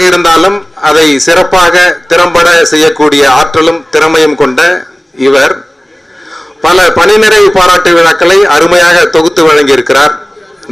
இருந்தாலும் அதை சிறப்பாக திறம்பட செய்யக்கூடிய ஆற்றலும் திறமையும் கொண்ட இவர். பல பணிநிறைவு பாராட்டு விழாக்களை அருமையாக தொகுத்து வழங்கியிருக்கிறார்.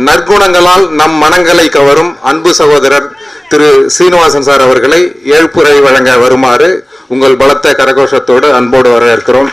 நற்குணங்களால் நம் மனங்களை கவரும் அன்பு சகோதரர் திரு சீனிவாசன் சார் அவர்களை எழுப்புரை வழங்க வருமாறு உங்கள் பலத்த கரகோஷத்தோடு அன்போடு வரவேற்கிறோம்.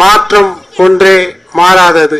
மாற்றம் ஒன்றே மாறாதது.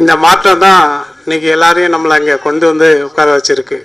இந்த மாற்றம் தான் இன்னைக்கு எல்லாரையும் நம்மளை அங்கே கொண்டு வந்து உட்கார வச்சிருக்கு.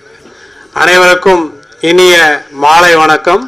அனைவருக்கும் இனிய மாலை வணக்கம்.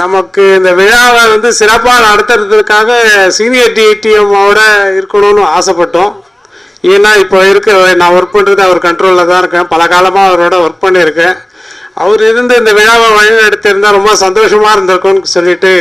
நமக்கு இந்த விழாவை வந்து சிறப்பாக நடத்துறதுக்காக சீனியர் டிடிஎம்மோட இருக்கணும்னு ஆசைப்பட்டோம். ஏன்னா இப்போ இருக்க நான் ஒர்க் பண்ணுறது அவர் கண்ட்ரோலில் தான் இருக்கேன். பல காலமாக அவரோட ஒர்க் பண்ணியிருக்கேன். அவர் இருந்து இந்த விழாவை வழிநடத்தியிருந்தா ரொம்ப சந்தோஷமாக இருந்திருக்கும்னு சொல்லிட்டு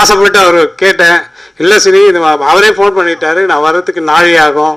ஆசைப்பட்டு அவர் கேட்டேன். இல்லை சரி இது அவரே ஃபோன் பண்ணிட்டாரு. நான் வர்றதுக்கு நாழி ஆகும்.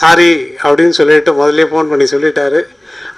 சாரி அப்படின்னு சொல்லிட்டு முதல்ல ஃபோன் பண்ணி சொல்லிட்டாரு.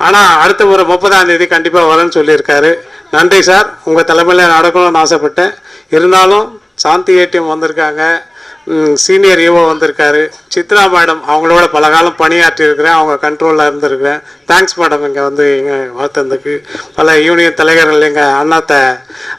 ஆனால் அடுத்த ஒரு முப்பதாம் தேதி கண்டிப்பாக வரேன்னு சொல்லியிருக்காரு. நன்றி சார். உங்கள் தலைமையில் நடக்கணும்னு ஆசைப்பட்டேன். இருந்தாலும் சாந்தி ஏடிஎம் வந்திருக்காங்க. சீனியர் ஈவோ வந்திருக்காரு. சித்ரா மேடம் அவங்களோட பல காலம் பணியாற்றியிருக்கிறேன் அவங்க கண்ட்ரோலில் இருந்திருக்கிறேன். தேங்க்ஸ் மேடம் இங்கே வந்து இங்கே வாழ்த்தந்துக்கு பல யூனியன் தலைவர்கள் எங்கள் அண்ணாத்த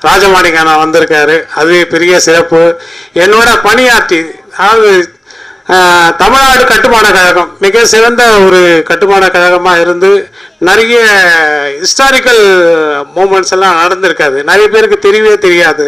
ராஜமாணிக்கான வந்திருக்காரு. அதுவே பெரிய சிறப்பு. என்னோட பணியாற்றி அதாவது தமிழ்நாடு கட்டுமான கழகம் மிக சிறந்த ஒரு கட்டுமான கழகமாக இருந்து நிறைய ஹிஸ்டாரிக்கல் மூமெண்ட்ஸ் எல்லாம் நடந்திருக்காது. நிறைய பேருக்கு தெரியவே தெரியாது.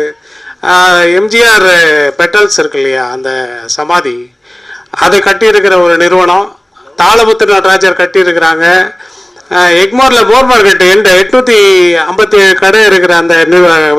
எம்ஜிஆர் பெட்டல்ஸ் இருக்கு இல்லையா அந்த சமாதி அதை கட்டியிருக்கிற ஒரு நிறுவனம் தாளபுத்திர நடராஜர் கட்டியிருக்கிறாங்க. எக்மோரில் போர் மார்க்கெட் எண்டு எட்நூற்றி ஐம்பத்தி ஏழு கடை இருக்கிற அந்த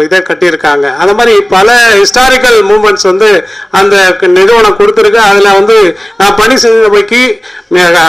இதை கட்டியிருக்காங்க. அந்த மாதிரி பல ஹிஸ்டாரிக்கல் மூமெண்ட்ஸ் வந்து அந்த நிறுவனம் கொடுத்துருக்கு. அதில் வந்து நான் பணி செஞ்சபைக்கு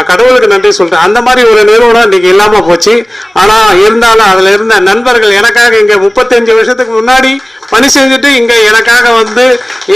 கடவுளுக்கு நன்றி சொல்கிறேன் அந்த மாதிரி ஒரு நிறுவனம் இன்றைக்கி இல்லாமல் போச்சு. ஆனால் இருந்தாலும் அதில் இருந்த நண்பர்கள் எனக்காக இங்கே முப்பத்தஞ்சு வருஷத்துக்கு முன்னாடி பணி செஞ்சுட்டு இங்கே எனக்காக வந்து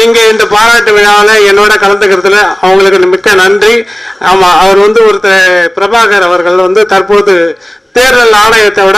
இங்கே இந்த பாராட்டு விழாவில் என்னோட கலந்துக்கிறதுல அவங்களுக்கு மிக்க நன்றி. ஆமாம் அவர் வந்து ஒருத்தர் பிரபாகர் அவர்கள் வந்து தற்போது தேர்தல் ஆணையத்தோட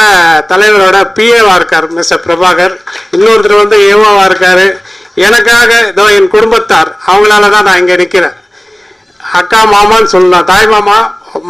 தலைவரோட பிஏவாக இருக்கார் மிஸ்டர் பிரபாகர். இன்னொருத்தர் வந்து ஏவாவாக இருக்கார். எனக்காக இதோ என் குடும்பத்தார் அவங்களால தான் நான் இங்கே நிற்கிறேன் அக்கா மாமான்னு சொல்லலாம். தாய் மாமா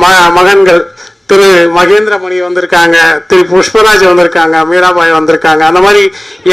ம மகன்கள். திரு மகேந்திரமணி வந்திருக்காங்க திரு புஷ்பராஜ் வந்திருக்காங்க மீராபாய் வந்திருக்காங்க. அந்த மாதிரி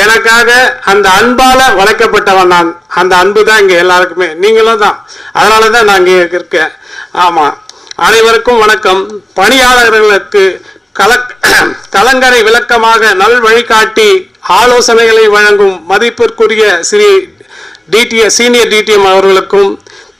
எனக்காக அந்த அன்பால வளர்க்கப்பட்டவன் நான். அந்த அன்பு தான் இங்கே எல்லாருக்குமே. நீங்களும் தான். அதனால தான் நான் இங்கே இருக்கேன். ஆமாம் அனைவருக்கும் வணக்கம். பணியாளர்களுக்கு கல கலங்கரை விளக்கமாக நல் வழிகாட்டி ஆலோசனைகளை வழங்கும் மதிப்பிற்குரிய ஸ்ரீ டிடிஎ சீனியர் டிடிஎம் அவர்களுக்கும்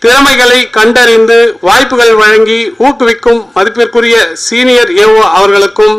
திறமைகளை கண்டறிந்து வாய்ப்புகள் வழங்கி ஊக்குவிக்கும் மதிப்பிற்குரிய சீனியர் ஏஓ அவர்களுக்கும்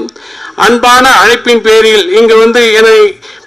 அன்பான அழைப்பின் பேரில் இங்கு வந்து என்னை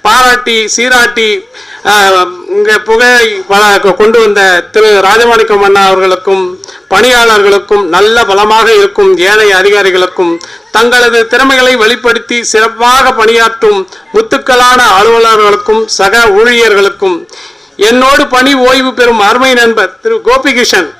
பாராட்டி சீராட்டி இங்கே புகை கொண்டு வந்த திரு ராஜமாணிக்கம் அண்ணா அவர்களுக்கும் பணியாளர்களுக்கும் நல்ல பலமாக இருக்கும் ஏனைய அதிகாரிகளுக்கும் தங்களது திறமைகளை வெளிப்படுத்தி சிறப்பாக பணியாற்றும் முத்துக்களான அலுவலர்களுக்கும் சக ஊழியர்களுக்கும் என்னோடு பணி ஓய்வு பெறும் அருமை நண்பர் திரு கோபிகிருஷ்ணன்.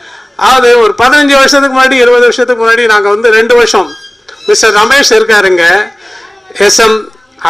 அதாவது ஒரு பதினஞ்சு வருஷத்துக்கு முன்னாடி இருபது வருஷத்துக்கு முன்னாடி நாங்கள் வந்து ரெண்டு வருஷம் மிஸ்டர் ரமேஷ் இருக்காருங்க. எஸ்எம்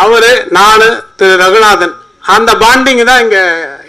அவரு நான் திரு ரகுநாதன். அந்த பாண்டிங் தான் இங்கே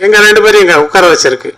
எங்கள் ரெண்டு பேரும் இங்கே உட்கார வச்சிருக்கு.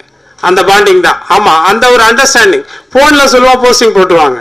அந்த பாண்டிங் தான். ஆமாம் அந்த ஒரு அண்டர்ஸ்டாண்டிங் ஃபோனில் சொல்லுவோம் போஸ்டிங் போட்டுருவாங்க.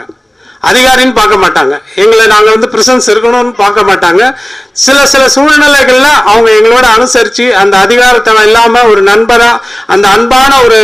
அதிகாரின்னு பார்க்க மாட்டாங்க. எங்களை நாங்கள் வந்து பிரசன்ஸ் இருக்கணும்னு பார்க்க மாட்டாங்க. சில சில சூழ்நிலைகளில் அவங்க எங்களோட அனுசரித்து அந்த அதிகாரத்தை இல்லாமல் ஒரு நண்பராக அந்த அன்பான ஒரு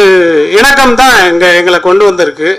இணக்கம் தான் எங்கள் எங்களை கொண்டு வந்திருக்கு.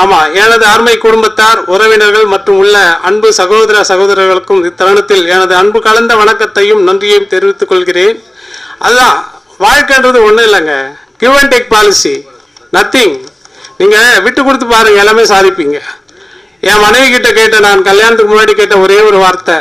ஆமாம் எனது அருமை குடும்பத்தார் உறவினர்கள் மற்றும் உள்ள அன்பு சகோதர சகோதரர்களுக்கும் இத்தருணத்தில் எனது அன்பு கலந்த வணக்கத்தையும் நன்றியையும் தெரிவித்துக் கொள்கிறேன். அதுதான் வாழ்க்கைன்றது ஒன்றும் இல்லைங்க. Give and take policy nothing நீங்கள் விட்டு கொடுத்து பாருங்க எல்லாமே சாதிப்பீங்க. என் மனைவி கிட்ட கேட்ட நான் கல்யாணத்துக்கு முன்னாடி கேட்ட ஒரே ஒரு வார்த்தை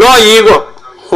நோ ஈகோ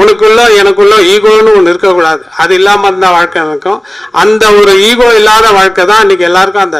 உனக்குள்ள எனக்குள்ள ஈகோன்னு ஒன்று இருக்கக்கூடாது. அது இல்லாமல் இருந்தால் வாழ்க்கை இருக்கும் அந்த ஒரு ஈகோ இல்லாத வாழ்க்கை தான் இன்றைக்கி எல்லாருக்கும் அந்த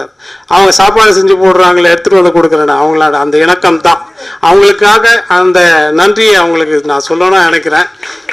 அவங்க சாப்பாடு செஞ்சு போடுறாங்களே எடுத்துகிட்டு வந்து கொடுக்குறேன் அவங்களோட அந்த இணக்கம் தான். அவங்களுக்காக அந்த நன்றியை அவங்களுக்கு நான் சொல்லணும்னு நினைக்கிறேன்.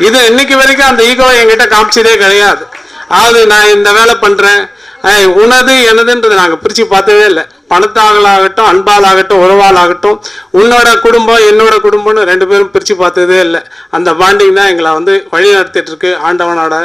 இது இன்னைக்கு வரைக்கும் அந்த ஈகோ என்கிட்ட காமிச்சதே கிடையாது. அதாவது நான் இந்த வேலை பண்ணுறேன் உனது எனதுன்றது நாங்கள் பிரித்து பார்த்ததே இல்லை. பணத்தாகலாகட்டும் அன்பாலாகட்டும் உறவாலாகட்டும் உன்னோட குடும்பம் என்னோட குடும்பம்னு ரெண்டு பேரும் பிரித்து பார்த்ததே இல்லை. அந்த பாண்டிங் தான் எங்களை வந்து வழி நடத்திட்டு இருக்கு ஆண்டவனோட.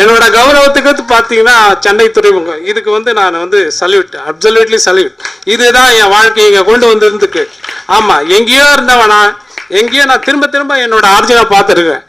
என்னோட கௌரவத்துக்கு பார்த்தீங்கன்னா சென்னை துறைமுகம். இதுக்கு வந்து நான் வந்து சல்யூட் அப்சல்யூட்லி சல்யூட் இதுதான் என் வாழ்க்கையை இங்கே கொண்டு வந்திருந்துக்கு ஆமாம் எங்கேயோ இருந்தவனா எங்கேயோ நான் திரும்ப திரும்ப என்னோட ஆர்ஜனை பார்த்துருக்கேன்.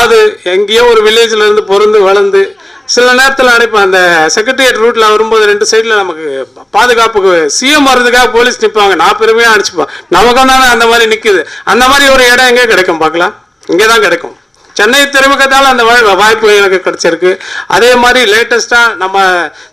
அது எங்கேயோ ஒரு வில்லேஜில் இருந்து பொருந்து வளர்ந்து சில நேரத்தில் நினைப்பேன் அந்த செக்ரட்டரியேட் ரூட்டில் வரும்போது ரெண்டு சைடில் நமக்கு பாதுகாப்புக்கு சிஎம் வர்றதுக்காக போலீஸ் நிற்பாங்க நான் பெருமையாக அனுப்பிச்சுப்பேன் நமக்கும் தானே அந்த மாதிரி நிற்குது அந்த மாதிரி ஒரு இடம் எங்கே கிடைக்கும் பார்க்கலாம். இங்கே தான் கிடைக்கும். சென்னை துறைமுகத்தால் அந்த வாய்ப்பு எனக்கு கிடைச்சிருக்கு. அதே மாதிரி லேட்டஸ்ட்டாக நம்ம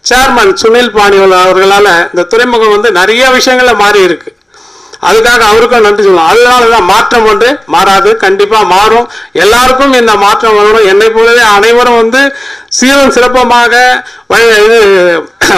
சேர்மன் சுனில் பாணிவல் அவர்களால் இந்த துறைமுகம் வந்து நிறைய விஷயங்களில் மாறி இருக்குது அதுக்காக அவருக்கும் நன்றி சொல்லலாம் அதனால தான் மாற்றம் ஒன்று மாறாது கண்டிப்பாக மாறும். எல்லாருக்கும் இந்த மாற்றம் வரணும். என்னை போலவே அனைவரும் வந்து சீரும் சிறப்பமாக வழி- இது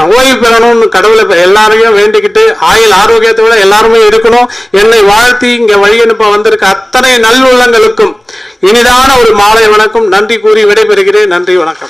ஓய்வு பெறணும்னு கடவுளை எல்லாரையும் வேண்டிக்கிட்டு ஆயுள் ஆரோக்கியத்தோட எல்லாருமே இருக்கணும். என்னை வாழ்த்தி இங்கே வழி அனுப்ப வந்திருக்க அத்தனை நல்லுள்ளங்களுக்கும் இனிதான ஒரு மாலை வணக்கம். நன்றி கூறி விடைபெறுகிறேன். நன்றி வணக்கம்.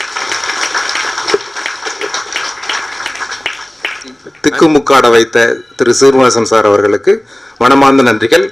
திக்குமுக்காட வைத்த திரு சீர்வாசன் சார் அவர்களுக்கு மனமார்ந்த நன்றிகள்.